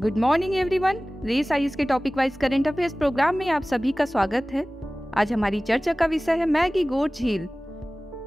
Good morning everyone race IAS के topic wise current affairs program में आप सभी का स्वागत है। आज हमारी चर्चा का विषय है मैगी गोट झील।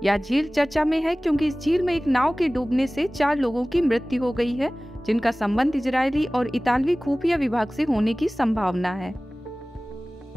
यह झील चर्चा में है क्योंकि इस झील में एक नाव के डूबने से चार लोगों की मृत्यु हो गई है, जिनका संबंध इजरायली और इतालवी खुफिया विभाग से होने की संभावना है।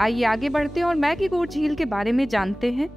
आइए आगे बढ़ते हैं और मैगी गोट झील के बारे में जानते हैं।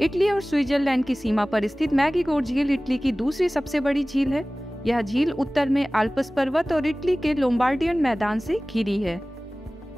इटली और स्विट्जरलैंड की सीमा पर स्थित मैगी गोट झील इटली की दूसरी सबसे बड़ी झील है। यह झील उत्तर में आल्पस पर्वत और इटली के लोम्बार्डियन मैदान से घिरी है।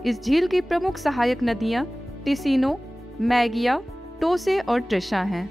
इस झील की प्रमुख सहायक नदियाँ टिसिनो, मैगिया, टोसे और ट्रिशा हैं।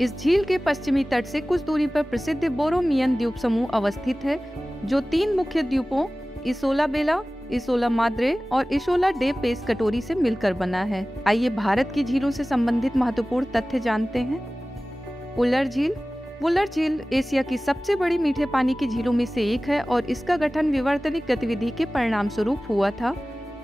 इस झील के पश्चिमी तट से कुछ दूरी पर प्रसिद्ध बोरोमियन द्वीप समूह अवस्थित है, जो तीन मुख्य द्वीपों इसोला बेला, इसोला माद्रे और इशोला डे पेस कटोरी से मिलकर बना है। आइए भारत की झीलों से संबंधित महत्वपूर्ण तथ्य जानते हैं। उलर झील वुलर झील एशिया की सबसे बड़ी मीठे पानी की झीलों में से एक है और इसका गठन विवर्तनिक गतिविधि के परिणाम स्वरूप हुआ था।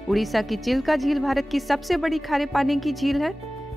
उड़ीसा की चिल्का झील भारत की सबसे बड़ी खारे पानी की झील है।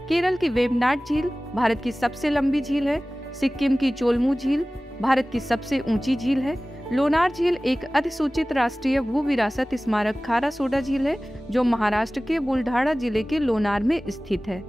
केरल की वेबनाड झील भारत की सबसे लंबी झील है। सिक्किम की चोलमू झील भारत की सबसे ऊँची झील है। लोनार झील एक अधिसूचित राष्ट्रीय भू विरासत स्मारक खारा सोडा झील है, जो महाराष्ट्र के बुल्ढाड़ा ज़िले के लोनार में स्थित है।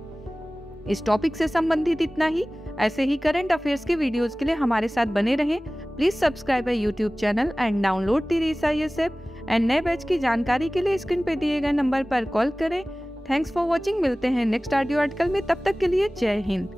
इस टॉपिक से संबंधित इतना ही। ऐसे ही करंट अफेयर्स के वीडियोस के लिए हमारे साथ बने रहें। प्लीज़ सब्सक्राइब है YouTube channel and download the race I S app and नए बैच की जानकारी के लिए स्क्रीन पे दिए गए नंबर पर कॉल करें। थैंक्स फॉर वॉचिंग मिलते हैं नेक्स्ट ऑडियो आर्टिकल में। तब तक के लिए जय हिंद।